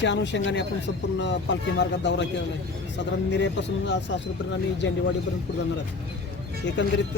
च्या अनुषंगाने आपण संपूर्ण पालखी मार्गात दौरा केलेला आहे. साधारण निरेपासून आज सासरपर्यंत आणि झेंडेवाडीपर्यंत पुढे जाणार आहोत एकंदरीत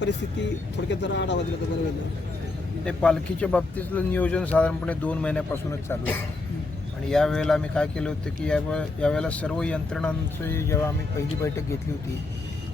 परिस्थिती थोडक्यात जरा आढावा दिला तर बरं होईल. ते पालखीच्या बाबतीतलं नियोजन साधारणपणे दोन महिन्यापासूनच चालू आहे. आणि यावेळेला आम्ही काय केलं होतं की यावे यावेळेला सर्व यंत्रणांची जेव्हा आम्ही पहिली बैठक घेतली होती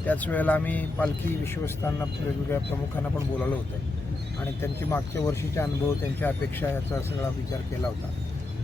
त्याच वेळेला आम्ही पालखी विश्वस्तांना वेगवेगळ्या प्रमुखांना पण बोलावलं होतं. आणि त्यांची मागच्या वर्षीचे अनुभव त्यांच्या अपेक्षा याचा सगळा विचार केला होता.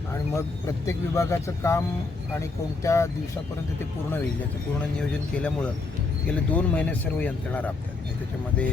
आणि मग प्रत्येक विभागाचं काम आणि कोणत्या दिवसापर्यंत ते पूर्ण होईल याचं पूर्ण नियोजन केल्यामुळं गेले दोन महिने सर्व यंत्रणा राबतात. आणि त्याच्यामध्ये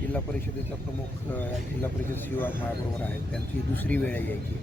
जिल्हा परिषदेचा प्रमुख जिल्हा परिषद सी माझ्याबरोबर आहेत. त्यांची दुसरी वेळ यायची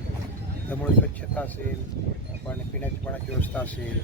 त्यामुळे स्वच्छता असेल पाणी पिण्याची पाण्याची व्यवस्था असेल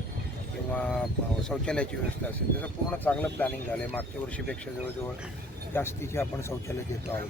किंवा शौचालयाची व्यवस्था असेल त्याचं पूर्ण चांगलं प्लॅनिंग झालं आहे मागच्या वर्षीपेक्षा जवळजवळ जास्तीचे आपण शौचालय देत आहोत.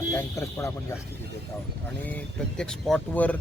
टँकर्स पण आपण जास्तीचे देत आहोत. आणि प्रत्येक स्पॉटवर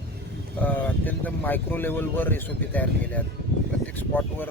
अत्यंत मायक्रो लेवलवर एस ओ पी तयार केल्या आहेत प्रत्येक स्पॉटवर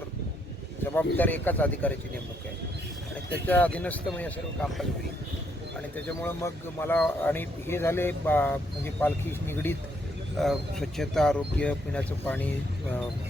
जबाबदार एकाच अधिकाऱ्याची नेमणूक आहे. आणि त्याच्या अधीनस्थ मग हे सर्व कामकाज होईल. आणि त्याच्यामुळं मग मला आणि हे झाले बा म्हणजे पालखी निगडीत स्वच्छता आरोग्य पिण्याचं पाणी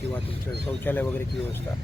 किंवा तुमचं शौचालय वगैरेची व्यवस्था.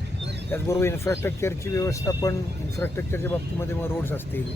त्याचबरोबर इन्फ्रास्ट्रक्चरची व्यवस्था पण इन्फ्रास्ट्रक्चरच्या बाबतीमध्ये मग रोड्स असतील.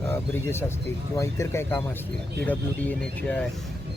ब्रिजेस असतील किंवा इतर काही काम असतील P W D N H I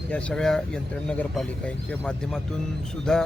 या सगळ्या यंत्रणा नगरपालिका यांच्या माध्यमातून सुद्धा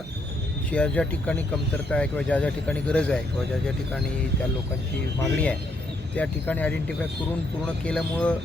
ज्या ज्या ठिकाणी कमतरता आहे किंवा ज्या ज्या ठिकाणी गरज आहे किंवा ज्या ज्या ठिकाणी त्या लोकांची मागणी आहे त्या ठिकाणी आयडेंटिफाय करून पूर्ण केल्यामुळं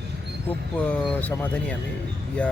खूप समाधानी आम्ही. या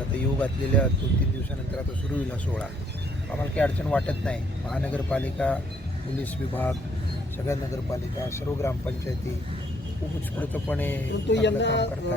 आता येऊ घातलेल्या दोन तीन दिवसानंतर आता सुरू होईल हा सोहळा. आम्हाला काही अडचण वाटत नाही. महानगरपालिका पोलीस विभाग सगळ्या नगरपालिका सर्व ग्रामपंचायती खूप उत्स्फूर्तपणे यंदा.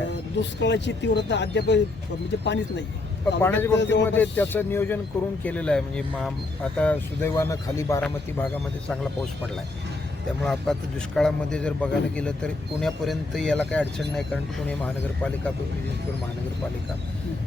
अं, दुष्काळाची तीव्रता अद्याप म्हणजे पाणीच नाही पण पाण्याच्या बाबतीमध्ये त्याचं नियोजन करून केलेलं आहे. म्हणजे मा आता सुदैवानं खाली बारामती भागामध्ये चांगला पाऊस पडला आहे त्यामुळे आपण आता दुष्काळामध्ये जर बघायला गेलं तर पुण्यापर्यंत याला काही अडचण नाही. कारण पुणे महानगरपालिका पिंपरी चिंचवड महानगरपालिका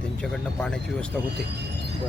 त्यांच्याकडनं पाण्याची व्यवस्था होते.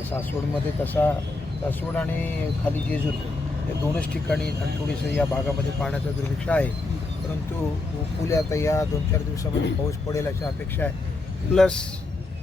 सासवडमध्ये तसा सासवड आणि खाली जेजूर या दोनच ठिकाणी आणि थोडीसं या भागामध्ये पाण्याचा दुर्भिक्ष आहे. परंतु पुढे आता या दोन चार दिवसामध्ये पाऊस पडेल अशी अपेक्षा आहे. प्लस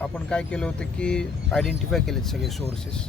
आपण काय केलं होतं की आयडेंटिफाय केलेत सगळे सोर्सेस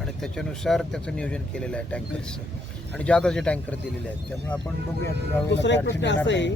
आणि त्याच्यानुसार त्याचं नियोजन केलेलं आहे टँकर्सचं आणि जादाचे टँकर दिलेले आहेत त्यामुळे आपण बघूया दुसरा एक प्रश्न असा आहे.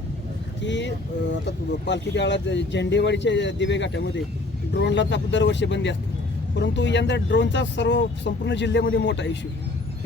की आता पालखी काळात झेंडेवाडीच्या दिवे घाटामध्ये ड्रोनला तर दरवर्षी बंदी असते. परंतु यंदा ड्रोनचा सर्व संपूर्ण जिल्ह्यामध्ये मोठा इश्यू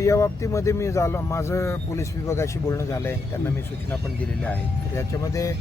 या बाबतीमध्ये मी झालं माझं पोलीस विभागाशी बोलणं झालं आहे त्यांना मी सूचना पण दिलेल्या आहेत. तर याच्यामध्ये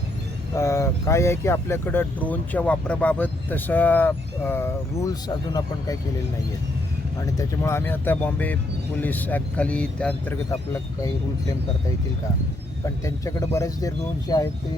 काय आहे की आपल्याकडं ड्रोनच्या वापराबाबत तसा रूल्स अजून आपण काही केलेले नाही आहेत आणि त्याच्यामुळे आम्ही आता बॉम्बे पोलीस ॲक्टखाली त्या अंतर्गत आपल्याला काही रूल फ्रेम करता येतील का? कारण त्यांच्याकडे बरेच जे ड्रोनचे आहेत ते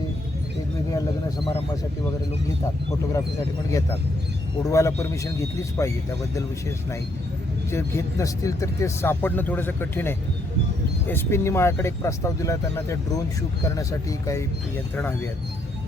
वेगवेगळ्या लग्न समारंभासाठी वगैरे लोक घेतात. फोटोग्राफीसाठी पण घेतात. उडवायला परमिशन घेतलीच पाहिजे त्याबद्दल विशेष नाही. जे घेत नसतील तर ते सापडणं थोडंसं कठीण आहे. एस पींनी माझ्याकडे एक प्रस्ताव दिला त्यांना त्या ड्रोन शूट करण्यासाठी काही यंत्रणा हवी आहेत.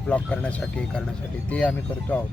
ब्लॉक करण्यासाठी करण्यासाठी. ते आम्ही करतो आहोत.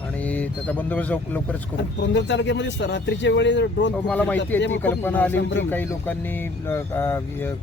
आणि त्याचा बंदोबस्त लव- लवकरच करू. पुरंदर तालुक्यामध्ये रात्रीच्या वेळी ड्रोन हो, मला माहिती आहे ती कल्पना आली. काही लोकांनी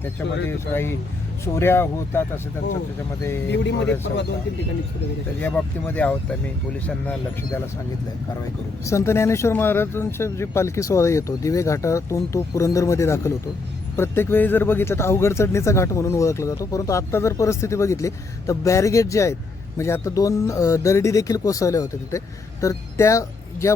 त्याच्यामध्ये काही चोऱ्या होतात असं हो. त्यांचं त्याच्यामध्ये निवडीमध्ये थोडंसं परवा दोन होतं. तीन ठिकाणी चोरी झाली. तर या बाबतीमध्ये आहोत आम्ही. पोलिसांना लक्ष द्यायला सांगितलंय. कारवाई करू. संत ज्ञानेश्वर महाराजांचा जी पालखी सोहळा येतो दिवे घाटातून तो पुरंदरमध्ये दाखल होतो. प्रत्येक वेळी जर बघितलं तर अवघड चढणीचा घाट म्हणून ओळखला जातो. परंतु आता जर परिस्थिती बघितली तर बॅरिगेट जे आहेत म्हणजे आता दोन अ, दरडी देखील कोसळल्या होत्या तिथे. तर त्या ज्या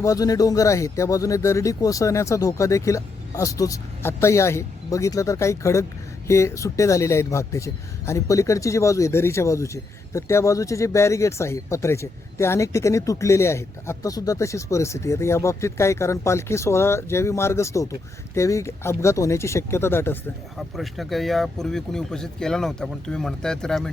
बाजूने डोंगर आहे त्या बाजूने दरडी कोसळण्याचा धोका देखील असतोच. आत्ताही आहे. बघितलं तर काही खडक हे सुट्टे झालेले आहेत भाग त्याचे आणि पलीकडची जी बाजू आहे दरीच्या बाजूची तर त्या बाजूचे जे बॅरिगेट्स आहे पत्र्याचे ते अनेक ठिकाणी तुटलेले आहेत. आत्ता सुद्धा तशीच परिस्थिती आहे. तर या बाबतीत काय कारण पालखी सोहळा ज्यावेळी मार्गस्थ होतो त्यावेळी अपघात होण्याची शक्यता दाट असते. हा प्रश्न काही यापूर्वी कुणी उपस्थित केला नव्हता पण तुम्ही म्हणताय तर आम्ही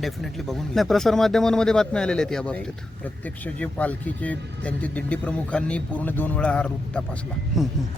डेफिनेटली बघून नाही प्रसारमाध्यमांमध्ये बातम्या आलेल्या आहेत या बाबतीत. प्रत्यक्ष जे पालखीचे त्यांचे दिंडी प्रमुखांनी पूर्ण दोन वेळा हा रूट तपासला.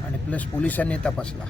आणि प्लस पोलिसांनी तपासला.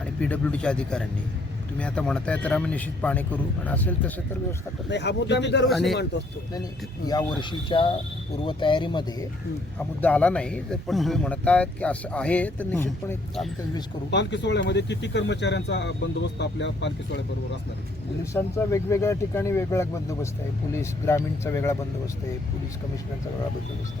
आणि पी डब्ल्यू डीच्या अधिकाऱ्यांनी. तुम्ही आता म्हणताय तर आम्ही निश्चित पाणी करू. आणि असेल तसं तर व्यवस्था करू नाही हा मुद्दा आम्ही दरवर्षी आणि- मांडतो असतो. नाही नाही या वर्षीच्या पूर्वतयारीमध्ये हं. हा मुद्दा आला नाही. तर पण तुम्ही म्हणतायत की असं आहे तर निश्चितपणे आम्ही तजवीज करू. पालखी सोहळ्यामध्ये किती कर्मचाऱ्यांचा बंदोबस्त आपल्या पालखी सोहळ्याबरोबर असणार आहे? पोलिसांचा वेगवेगळ्या ठिकाणी वेगवेगळा बंदोबस्त आहे. पोलीस ग्रामीणचा वेगळा बंदोबस्त आहे. पोलीस कमिशनरचा वेगळा बंदोबस्त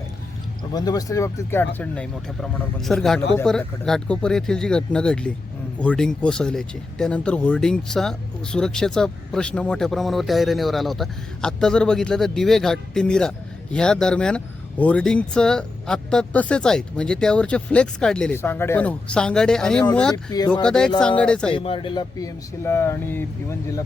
आहे. बंदोबस्ताच्या बाबतीत काही अडचण नाही. मोठ्या प्रमाणावर सर घाटकोपर आपल्याकडे. घाटकोपर येथील जी घटना घडली. होर्डिंग कोसळल्याची. त्यानंतर होर्डिंगचा सुरक्षेचा प्रश्न मोठ्या प्रमाणावरती ऐरणीवर आला होता. आत्ता जर बघितलं तर दिवे घाट ते निरा ह्या दरम्यान होर्डिंगचं आत्ता तसेच आहेत. म्हणजे त्यावरचे फ्लेक्स काढलेले पण. सांगाडे आणि मुळात धोकादायक सांगाडेच आहेत. PMRD ला पीएमसी ला आणि इव्हन जिल्हा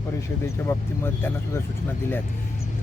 परिषदेच्या बाबतीमध्ये त्यांना सुद्धा सूचना दिल्या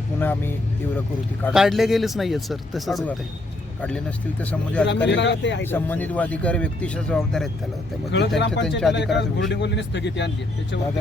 पुन्हा आम्ही तीव्र कृती काढू. काढले गेलेच नाहीयेत सर. तसंच आहे. काढले नसतील तर संबंधित अधिकारी. संबंधित अधिकारी व्यक्तिशा जबाबदार आहेत त्याला. त्यामुळे त्यांच्या त्यांच्या अधिकाराचा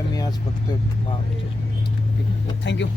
मी आज फक्त मा- थँक्यू